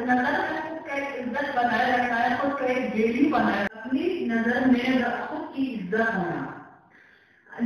नज़र में खुद इज़्ज़त बनाए रखना है, खुद एक डेली बनाए अपनी नज़र में खुद की इज़्ज़त होना।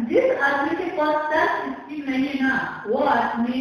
जिस आदमी के पास सेल्फ स्टीम नहीं ना, वो आदमी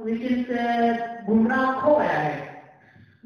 से गुमराह खो गया है।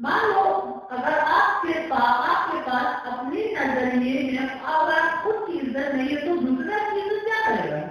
मान लो, अगर आपके पास आपके पास अपनी नज़रिए में अगर खुद की इज़्ज़त नहीं है तो दूसरा की इज़्ज़त क्या करेगा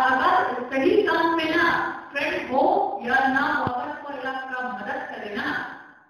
अगर सही काम में ना फ्रेंड हो या ना हो अगर कोई आपका मदद करे ना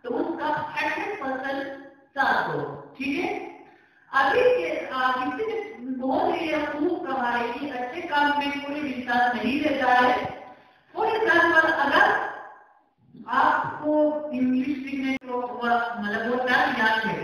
तो उसका हंड्रेड परसेंट साथ हो ठीक है? अभी ने बोल रही है अच्छे काम में कोई विश्वास नहीं रहता है। फॉर एग्ज़ाम्पल अगर आपको इंग्लिश सीखने को मतलब वो टाइम याद है?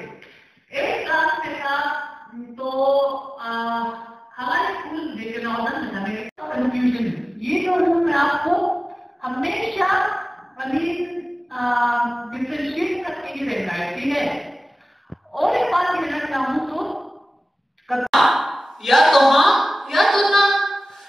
एक क्लास में था तो हमारे स्कूल में हमें कंफ्यूजन ये जो हूँ मैं आपको हमेशा अभी डिफ्रेंशिएट करके ही रहना है, ठीक है और एक बात कहना चाहूँ तो या तो हाँ या तो ना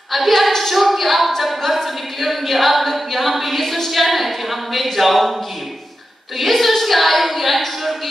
अभी आप श्योर कि आप जब घर से निकले होंगे आप लोग यहाँ पे ये सोच के आए कि हम मैं जाऊँगी तो ये सोच के आए होंगे आई एम श्योर कि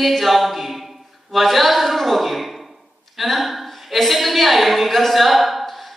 इसलिए जाऊँगी। वजह ज़रूर होगी, है ना? ऐसे तो नहीं आए होंगे, घर से।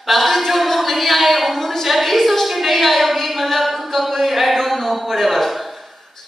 बाकी जो लोग नहीं आए, उन्होंने शायद यही सोच के नहीं आए होंगे मतलब उनका कोई आई डोंट नो व्हाटएवर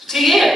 ठीक है?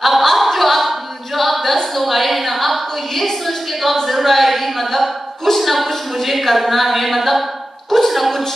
अब आप जो आप जो आप दस लोग आए हैं ना, आपको ये सोच के तो आप ज़रूर आएगी मतलब कुछ ना कुछ मुझे करना है मतलब कुछ ना कुछ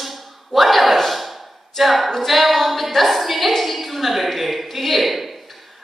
वट एवर चाहे वहाँ पे दस मिनट ही क्यों ना बैठे ठीक है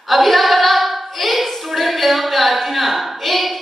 अभी अगर आप एक स्टूडेंट यहाँ पे आती ना एक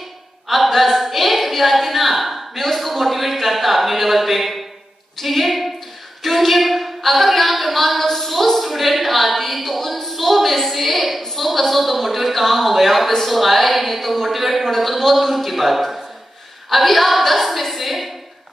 आप दस एक ना, मैं उसको मोटिवेट करता अपने लेवल पे। ठीक है? क्योंकि अगर यहाँ पे मान लो सौ स्टूडेंट आती तो उन सौ में से सौ का सौ तो मोटिवेट कहाँ हो गया? पे सौ आया ही नहीं तो मोटिवेट हो तो बहुत दूर की बात। अभी आप दस में से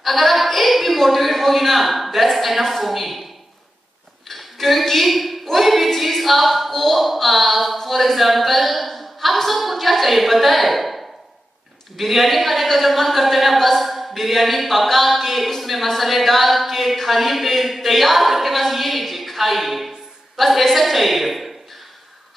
अगर आप एक भी मोटिवेट होगी ना दैट्स एनफ फॉर मी क्योंकि कोई भी चीज़ आपको फॉर एग्जांपल हम सबको क्या चाहिए पता है? बिरयानी खाने का जब मन करता है ना, बस बिरयानी पका के, उसमें मसाले डाल के, थाली पे तैयार करके बस ये लीजिए खाइए। बस ऐसा चाहिए।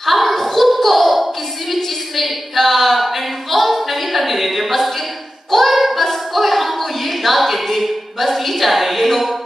हम खुद को किसी भी चीज़ में इन्वॉल्व नहीं करने देते, बस कि कोई, बस कोई हमको ये डाल के दे, बस ये चाह रही ये लोग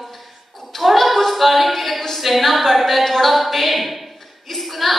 थोड़ा कुछ पाने के लिए कुछ सहना पड़ता है थोड़ा पेन इसको ना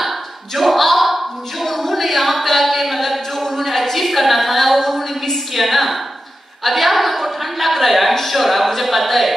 जो आप जो उन्होंने यहाँ पे आके मतलब जो उन्होंने अचीव करना था ना वो उन्होंने मिस किया ना अभी आप लोग को ठंड लग रहा है आई एम श्योर आप मुझे पता है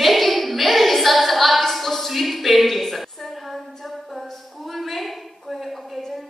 लेकिन मेरे हिसाब से आप इसको स्वीट पेन कह सकते सर हम जब स्कूल में कोई ओकेजन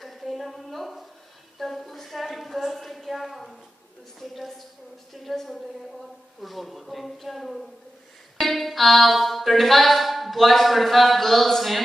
करते हैं ना हम लोग तब उस टाइम गर्ल्स के क्या स्टेटस स्टेटस होते हैं और रोल होते हैं और क्या रोल होते हैं ट्वेंटी बॉयज़ ट्वेंटी गर्ल्स हैं।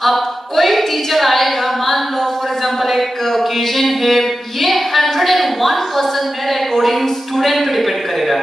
अब कोई टीचर आएगा, मान लो फॉर एग्जांपल एक ओकेजन है, ये हंड्रेड एंड वन परसेंट मेरे अकॉर्डिंग स्टूडेंट पे डिपेंड करेगा।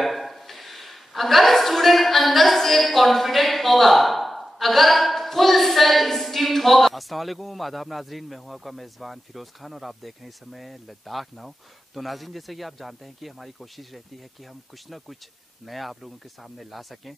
अगर स्टूडेंट अंदर से कॉन्फिडेंट होगा, अगर फुल आदाब नाजरीन, मैं हूँ आपका मेज़बान फ़िरोज़ खान और आप देख रहे हैं इस समय लद्दाख नाव तो नाजरीन, जैसे कि आप जानते हैं कि हमारी कोशिश रहती है कि हम कुछ ना कुछ नया आप लोगों के सामने ला सकें।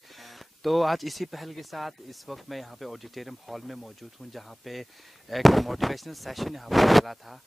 तो आज इसी पहल के साथ इस वक्त मैं यहाँ पे ऑडिटोरियम हॉल में मौजूद हूँ, जहाँ पे एक मोटिवेशनल सेशन यहाँ पर चला था।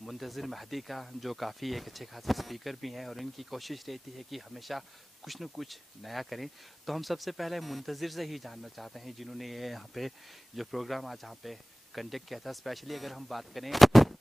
मुंतज़र महदी का, जो काफ़ी एक अच्छे खासे स्पीकर भी हैं और इनकी कोशिश रहती है कि हमेशा कुछ न कुछ नया करें। तो हम सबसे पहले मुंतज़र से ही जानना चाहते हैं, जिन्होंने ये यहाँ पे जो प्रोग्राम आज यहाँ पे कंडक्ट किया था स्पेशली अगर हम बात करें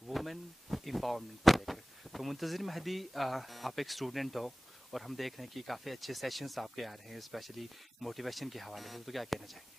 वुमेन एम्पावरमेंट को लेकर। तो मुंतज़र महदी आप एक स्टूडेंट हो और हम देख रहे हैं कि काफ़ी अच्छे सेशंस आपके आ रहे हैं स्पेशली मोटिवेशन के हवाले से। तो क्या कहना चाहेंगे?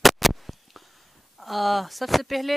सबसे पहले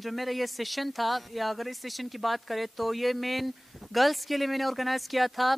जो मेरा ये सेशन था या अगर इस सेशन की बात करें तो ये मेन गर्ल्स के लिए मैंने ऑर्गेनाइज किया था।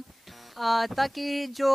आ, ताकि जो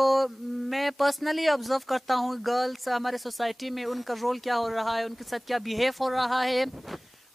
मैं पर्सनली ऑब्ज़र्व करता हूँ गर्ल्स हमारे सोसाइटी में उनका रोल क्या हो रहा है उनके साथ क्या बिहेव हो रहा है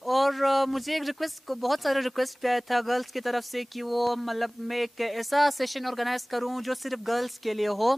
और मुझे एक रिक्वेस्ट बहुत सारे रिक्वेस्ट पे आया था गर्ल्स की तरफ़ से कि वो मतलब मैं एक ऐसा सेशन ऑर्गेनाइज करूँ जो सिर्फ़ गर्ल्स के लिए हो।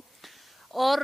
और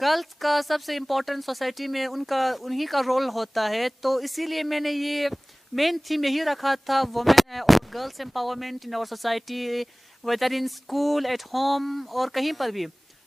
गर्ल्स का सबसे इम्पोर्टेंट सोसाइटी में उनका उन्हीं का रोल होता है। तो इसीलिए मैंने ये मेन थीम यही रखा था वुमेन और girls empowerment in our society whether in school at home और कहीं पर भी।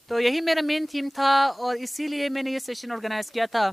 तो यही मेरा मेन थीम था और इसीलिए मैंने ये सेशन ऑर्गेनाइज किया था।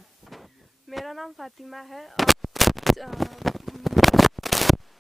मेरा नाम फातिमा है अ,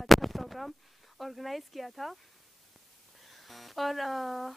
अच्छा प्रोग्राम ऑर्गेनाइज किया था। और अ,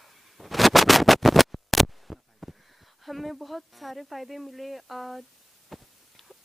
हमें बहुत सारे फ़ायदे मिले अ,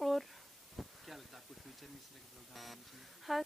और क्या लगता है आपको फ्यूचर में इस तरह के प्रोग्राम हाँ।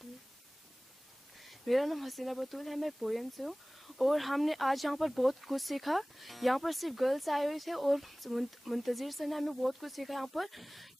मेरा नाम हसीना बतूल है मैं पोयम से हूँ। और हमने आज यहाँ पर बहुत कुछ सीखा। यहाँ पर सिर्फ़ गर्ल्स आए हुए थे और मुंतजिर सर ने हमें बहुत कुछ सीखा यहाँ पर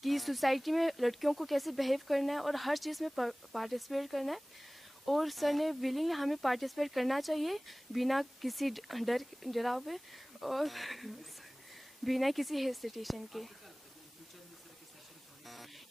कि सोसाइटी में लड़कियों को कैसे बिहेव करना है और हर चीज़ में पार्टिसिपेट करना है। और सर ने विलिंग हमें पार्टिसिपेट करना चाहिए बिना किसी डर डरावे और बिना किसी हेजिटेशन के।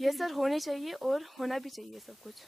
ये सर, होने चाहिए और होना भी चाहिए सब कुछ।